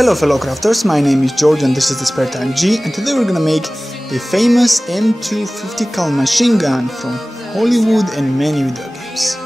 Hello fellow crafters, my name is George and this is the Spare Time G and today we're gonna make a famous M2 50 cal machine gun from Hollywood and many video games.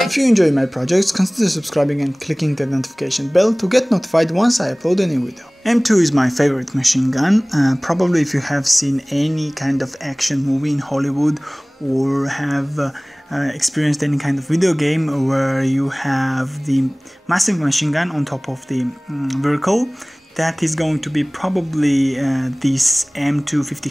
If you enjoy my projects, consider subscribing and clicking the notification bell to get notified once I upload a new video. M2 is my favorite machine gun, uh, probably if you have seen any kind of action movie in Hollywood or have uh, uh, experienced any kind of video game where you have the massive machine gun on top of the um, vehicle, that is going to be probably uh, this M2 50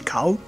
cal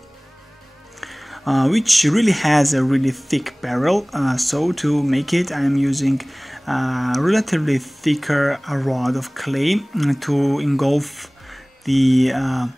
uh, which really has a really thick barrel uh, so to make it I'm using a relatively thicker rod of clay uh, to engulf the uh,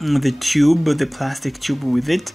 the tube the plastic tube with it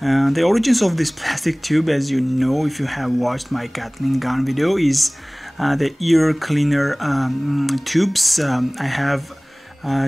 uh, the origins of this plastic tube as you know if you have watched my Gatling gun video is uh, the ear cleaner um, tubes um, I have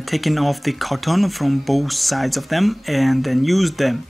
taken off the cotton from both sides of them and then used them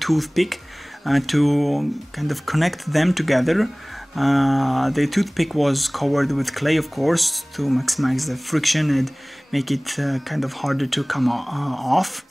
toothpick uh, to kind of connect them together. Uh, the toothpick was covered with clay, of course, to maximize the friction and make it uh, kind of harder to come uh, off.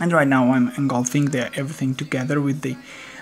And right now I'm engulfing the, everything together with the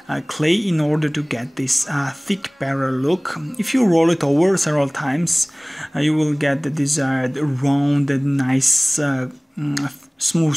uh, clay in order to get this uh, thick barrel look. If you roll it over several times, you will get the desired rounded, nice, mm, smooth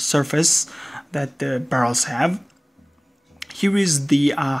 surface that the barrels have. Here is the uh,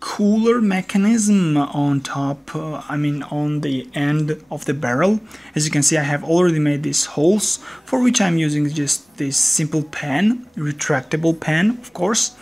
cooler mechanism on top, uh, I mean on the end of the barrel. As you can see I have already made these holes for which I'm using just this simple pen, retractable pen of course.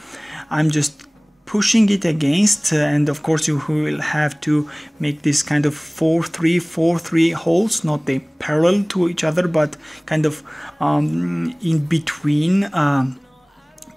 I'm just pushing it against uh, and of course you will have to make this kind of 4 3 4 3 holes not they parallel to each other but kind of um, in between um,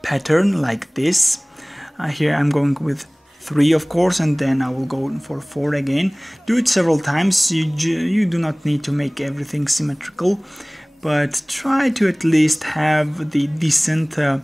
pattern like this uh, here I'm going with three of course and then I will go for four again. Do it several times. You, you do not need to make everything symmetrical but try to at least have the decent uh,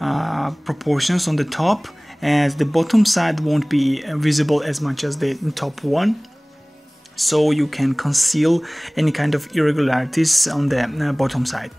uh, proportions on the top as the bottom side won't be visible as much as the top one. So you can conceal any kind of irregularities on the uh, bottom side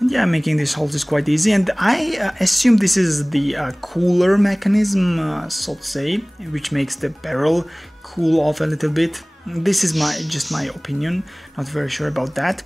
and yeah, making this holes is quite easy and I uh, assume this is the uh, cooler mechanism, uh, so to say, which makes the barrel cool off a little bit. This is my just my opinion, not very sure about that.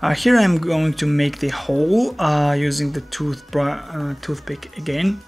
Uh, here I'm going to make the hole uh, using the tooth uh, toothpick again,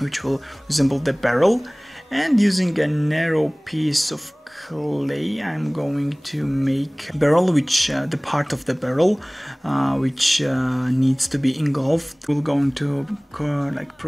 which will resemble the barrel, and using a narrow piece of clay I'm going to make barrel which uh, the part of the barrel uh, which uh, needs to be engulfed. We're going to co like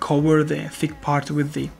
cover the thick part with the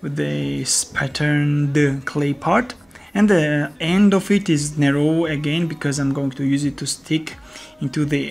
with the patterned clay part. And the end of it is narrow again because I'm going to use it to stick into the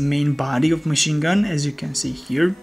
main body of machine gun as you can see here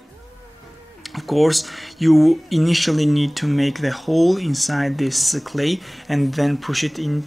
of course you initially need to make the hole inside this clay and then push it in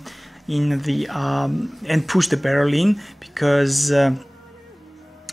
in the um, and push the barrel in because uh,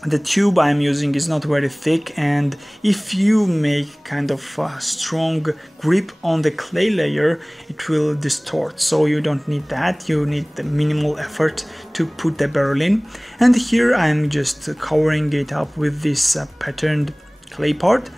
the tube I'm using is not very thick and if you make kind of a strong grip on the clay layer it will distort. So you don't need that. You need the minimal effort to put the barrel in. And here I'm just covering it up with this uh, patterned clay part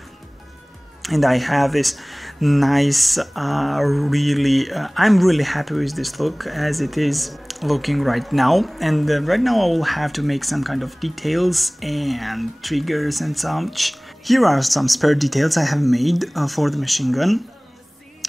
and I have this nice uh, really uh, I'm really happy with this look as it is looking right now. And uh, right now I will have to make some kind of details and triggers and such. Here are some spare details I have made uh, for the machine gun.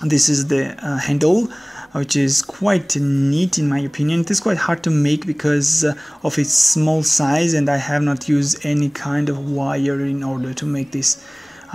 This is the uh, handle which is quite neat in my opinion. It is quite hard to make because uh, of its small size and I have not used any kind of wire in order to make this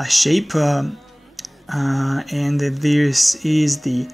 shape um, uh, and this is the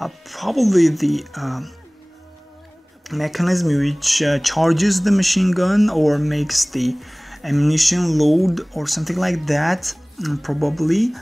uh, probably the um, mechanism which uh, charges the machine gun or makes the ammunition load or something like that mm, probably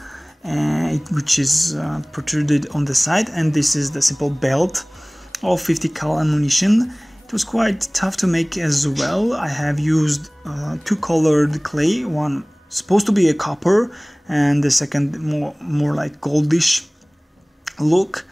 uh, which is uh, protruded on the side. And this is the simple belt of 50 cal ammunition. It was quite tough to make as well. I have used uh, two colored clay one supposed to be a copper and the second more more like goldish look.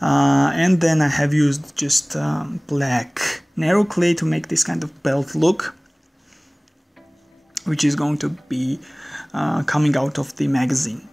Uh, and then I have used just um, black narrow clay to make this kind of belt look which is going to be uh, coming out of the magazine.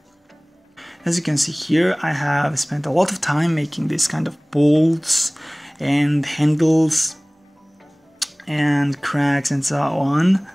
As you can see here I have spent a lot of time making this kind of bolts and handles and cracks and so on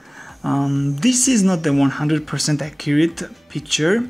um, this is not the 100% accurate picture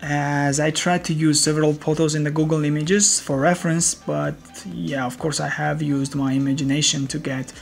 as I tried to use several photos in the Google Images for reference but yeah of course I have used my imagination to get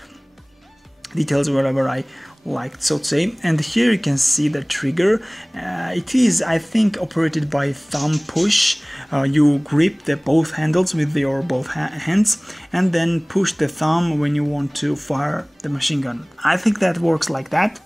details wherever I liked so to say. And here you can see the trigger. Uh, it is I think operated by thumb push. Uh, you grip the both handles with your both ha hands and then push the thumb when you want to fire the machine gun. I think that works like that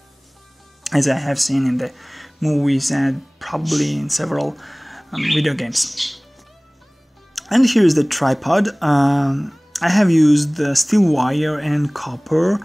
as I have seen in the movies and probably in several um, video games. And here's the tripod. Um, I have used steel wire and copper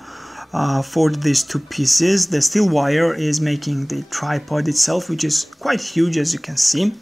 uh, for these two pieces. The steel wire is making the tripod itself, which is quite huge as you can see.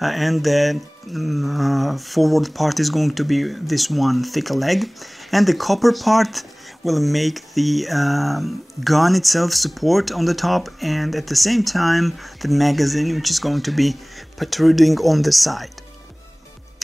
Uh, and the um, uh, forward part is going to be this one thick leg. And the copper part will make the um, gun itself support on the top and at the same time the magazine which is going to be protruding on the side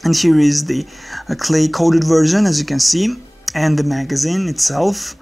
and here is the uh, clay coated version as you can see and the magazine itself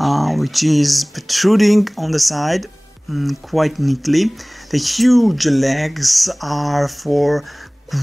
uh, which is protruding on the side um, quite neatly the huge legs are for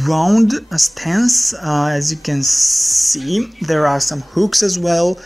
ground stance uh, as you can see there are some hooks as well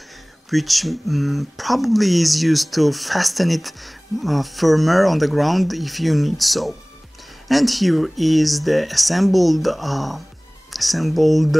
which um, probably is used to fasten it uh, firmer on the ground if you need so. And here is the assembled uh, assembled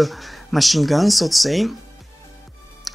machine gun, so to say.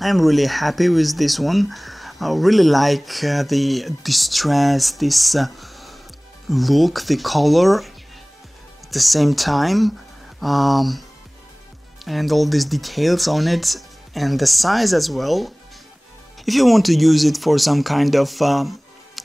I'm really happy with this one. I really like uh, the distress, this uh, look, the color at the same time, um, and all these details on it, and the size as well. If you want to use it for some kind of uh,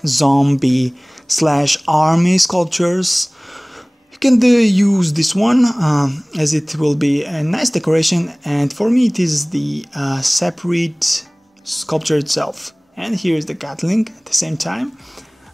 zombie slash army sculptures, you can use this one um, as it will be a nice decoration and for me it is the uh, separate sculpture itself. And here is the Gatling at the same time.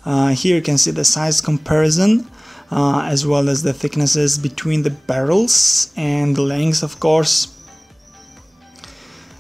Uh, here you can see the size comparison uh, as well as the thicknesses between the barrels and the lengths of course.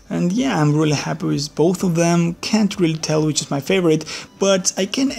And yeah I'm really happy with both of them. Can't really tell which is my favorite but I can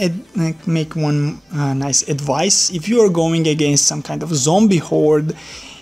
make one uh, nice advice. If you are going against some kind of zombie horde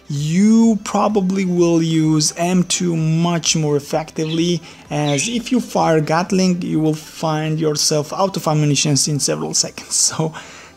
you probably will use M2 much more effectively as if you fire Gatling you will find yourself out of ammunition in several seconds so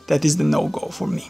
that is the no-go for me.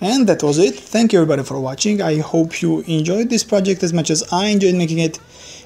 And that was it. Thank you everybody for watching. I hope you enjoyed this project as much as I enjoyed making it.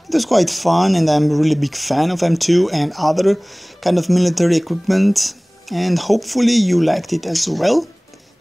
It was quite fun and I'm a really big fan of M2 and other kind of military equipment and hopefully you liked it as well.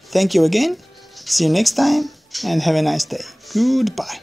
Thank you again, see you next time and have a nice day. Goodbye.